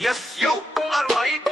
Yes you are right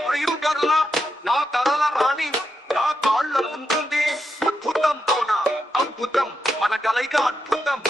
girl నా తరల రాణి నా కాళ్ళ ఉంటుంది. అద్భుతం అవునా? అద్భుతం. మన కలయిక అద్భుతం.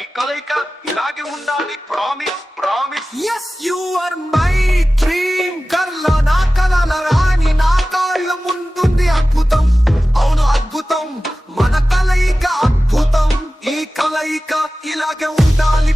ఈ కలయిక ఇలాగే ఉండాలి. Promise promise yes you are my dream girl నా కలల రాణి నా కాళ్ళ ఉంటుంది అద్భుతం. అవును అద్భుతం. మన కలయిక అద్భుతం. ఈ కలయిక ఇలాగే ఉండాలి.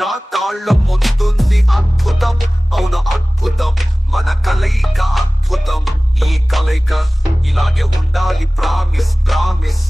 నా తాళ్ళ ముందుంది అద్భుతం. అవును అద్భుతం. మన కలయిక అద్భుతం. ఈ కలయిక ఇలాగే ఉండాలి promise promise.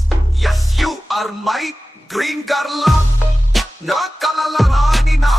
Yes you are my dream girl నా కలల రాణి నా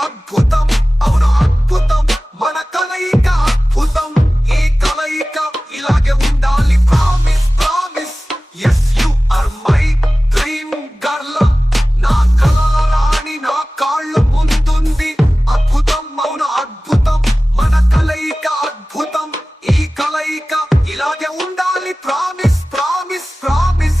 ఇలాగే ఉండాలి promise promise promise.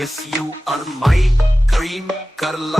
Yes you are my dream girl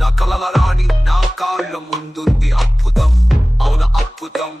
నా కలల రాణి నా కాళ్ళ ముందుంది అద్భుతం. అవున అద్భుతం.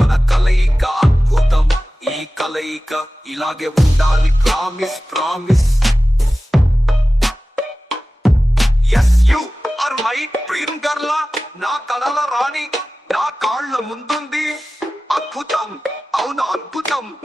మన కలయిక అద్భుతం. ఈ కలయిక ఇలాగే ఉండాలి promise promise. Yes you are my dream girl నా కలల రాణి నా కాళ్ళ ముందుంది. అద్భుతం అవును అద్భుతం.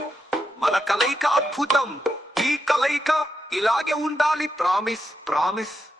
మన కలయిక అద్భుతం. ఈ కలయిక ఇలాగే ఉండాలి ప్రామిస్ ప్రామిస్.